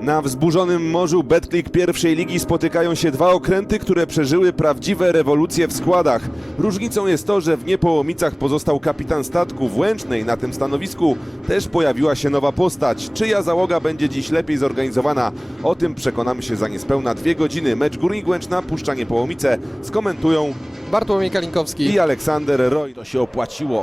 Na wzburzonym morzu Betclic pierwszej ligi spotykają się dwa okręty, które przeżyły prawdziwe rewolucje w składach. Różnicą jest to, że w Niepołomicach pozostał kapitan statku w Łęcznej. Na tym stanowisku też pojawiła się nowa postać. Czyja załoga będzie dziś lepiej zorganizowana? O tym przekonamy się za niespełna dwie godziny. Mecz Górnik Łęczna, Puszcza Niepołomice skomentują Bartłomiej Kalinkowski. i Aleksander Roy. To się opłaciło,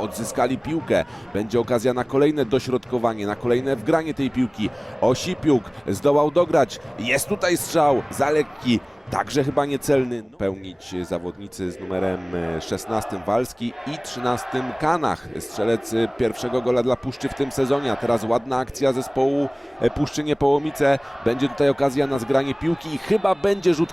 odzyskali piłkę. Będzie okazja na kolejne dośrodkowanie, na kolejne wgranie tej piłki. Osipiuk zdołał dograć. Jest tutaj strzał za lekki. Także chyba niecelny pełnić zawodnicy z numerem e, 16 Walski i 13 Kanach. Strzelec e, pierwszego gola dla Puszczy w tym sezonie. A teraz ładna akcja zespołu e, Puszczy Niepołomice. Będzie tutaj okazja na zgranie piłki i chyba będzie rzut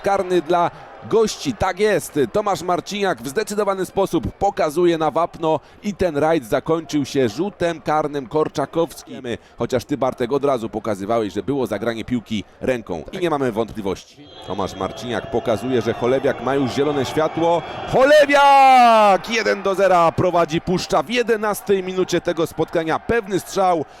karny dla gości. Tak jest. Tomasz Marciniak w zdecydowany sposób pokazuje na wapno i ten rajd zakończył się rzutem karnym Korczakowskim. Chociaż ty Bartek od razu pokazywałeś, że było zagranie piłki ręką i nie mamy wątpliwości. Tomasz Marciniak pokazuje, że Cholewiak ma już zielone światło. Cholewiak! 1 do 0 prowadzi Puszcza w 11 minucie tego spotkania. Pewny strzał.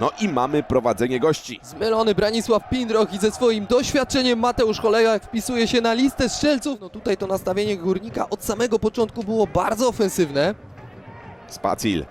No i mamy prowadzenie gości. Zmylony Branisław Pindroch i ze swoim doświadczeniem Mateusz Cholejak wpisuje się na listę strzelców. No tutaj to nastawienie górnika od samego początku było bardzo ofensywne. Spacil.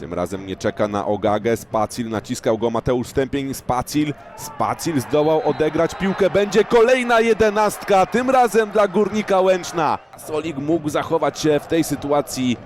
Tym razem nie czeka na Ogagę. Spacil naciskał go Mateusz Stępień. Spacil. Spacil zdołał odegrać piłkę. Będzie kolejna jedenastka. Tym razem dla Górnika Łęczna. Solik mógł zachować się w tej sytuacji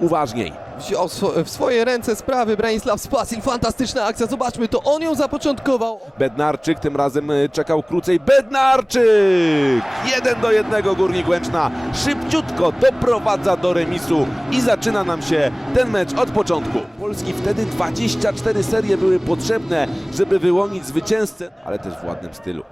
uważniej. Wziął w swoje ręce sprawy Branisław Spasil. Fantastyczna akcja, zobaczmy, to on ją zapoczątkował. Bednarczyk tym razem y, czekał krócej. Bednarczyk! Jeden do jednego Górnik Łęczna. Szybciutko doprowadza do remisu i zaczyna nam się ten mecz od początku. Polski wtedy 24 serie były potrzebne, żeby wyłonić zwycięzcę, ale też w ładnym stylu.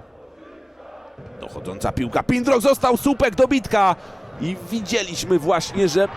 Dochodząca piłka. Pindrok został słupek dobitka i widzieliśmy właśnie, że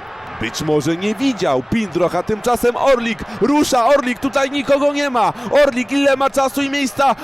być może nie widział Pindroch, a tymczasem Orlik rusza. Orlik, tutaj nikogo nie ma. Orlik, ile ma czasu i miejsca?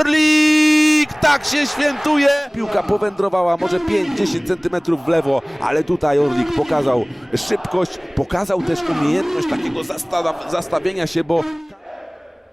Orlik! Tak się świętuje! Piłka powędrowała może 5-10 centymetrów w lewo, ale tutaj Orlik pokazał szybkość, pokazał też umiejętność takiego zastaw- zastawienia się, bo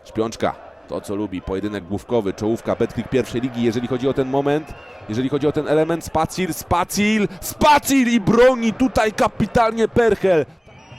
Śpiączka, to co lubi, pojedynek główkowy, czołówka Betclic pierwszej ligi, jeżeli chodzi o ten moment, jeżeli chodzi o ten element, Spacil, Spacil, Spacil i broni tutaj kapitalnie Perchel.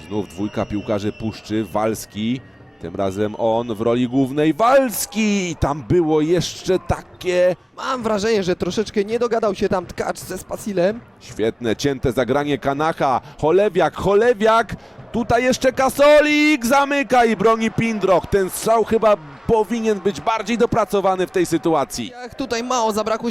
Znów dwójka piłkarzy Puszczy, Walski, tym razem on w roli głównej, Walski! Tam było jeszcze takie Mam wrażenie, że troszeczkę nie dogadał się tam tkacz ze Spasilem. Świetne, cięte zagranie Kanacha. Cholewiak, Cholewiak. Tutaj jeszcze Kasolik zamyka i broni Pindroch. Ten strzał chyba powinien być bardziej dopracowany w tej sytuacji. Jak tutaj mało zabrakło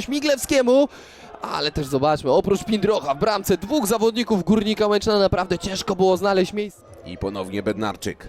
Śmiglewskiemu. Ale też zobaczmy, oprócz Pindrocha w bramce dwóch zawodników Górnika Łęczna naprawdę ciężko było znaleźć miejsce. I ponownie Bednarczyk.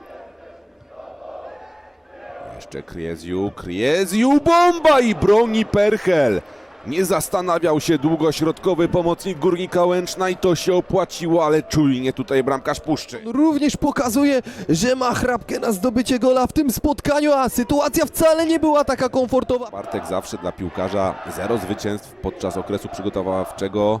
Jeszcze Krieziu, Krieziu, bomba i broni Perchel. Nie zastanawiał się długo środkowy pomocnik Górnika Łęczna i to się opłaciło, ale czujnie tutaj bramkarz puszczy. Również pokazuje, że ma chrapkę na zdobycie gola w tym spotkaniu, a sytuacja wcale nie była taka komfortowa. Bartek zawsze dla piłkarza zero zwycięstw podczas okresu przygotowawczego.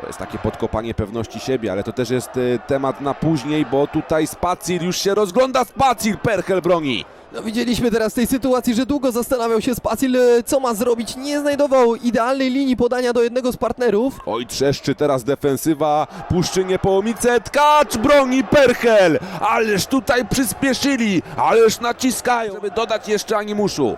To jest takie podkopanie pewności siebie, ale to też jest y, temat na później, bo tutaj Spacil już się rozgląda. Spacil, Perchel broni. No widzieliśmy teraz w tej sytuacji, że długo zastanawiał się Spacil, e, co ma zrobić. Nie znajdował idealnej linii podania do jednego z partnerów. Oj, trzeszczy teraz defensywa, puszczy Niepołomice, Tkacz broni Perchel, ależ tutaj przyspieszyli, ależ naciskają, żeby dodać jeszcze animuszu.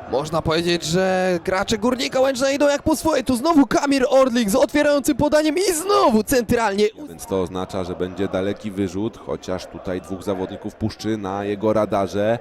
Można powiedzieć, że gracze Górnika Łęczna idą jak po swoje. Tu znowu Kamil Orlik z otwierającym podaniem i znowu centralnie. Więc to oznacza, że będzie daleki wyrzut, chociaż tutaj dwóch zawodników puszczy na jego radarze.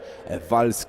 Walski,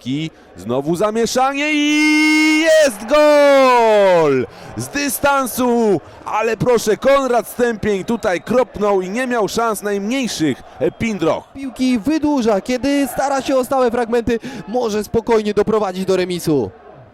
znowu zamieszanie i jest gol! Z dystansu, ale proszę, Konrad Stępień tutaj kropnął i nie miał szans najmniejszych. E, Pindroch. Piłki wydłuża, kiedy stara się o stałe fragmenty, może spokojnie doprowadzić do remisu.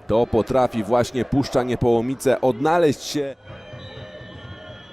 To potrafi właśnie Puszcza Niepołomice odnaleźć się.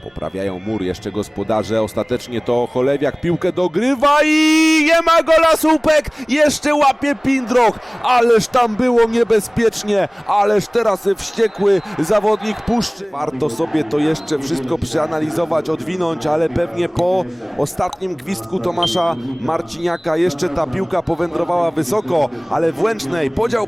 Poprawiają mur jeszcze gospodarze. Ostatecznie to Cholewiak piłkę dogrywa i nie ma gola słupek. Jeszcze łapie Pindroch. Ależ tam było niebezpiecznie. Ależ teraz wściekły zawodnik Puszczy. Warto sobie to jeszcze wszystko przeanalizować, odwinąć, ale pewnie po ostatnim gwizdku Tomasza Marciniaka jeszcze ta piłka powędrowała wysoko, ale w Łęcznej podział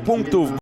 punktów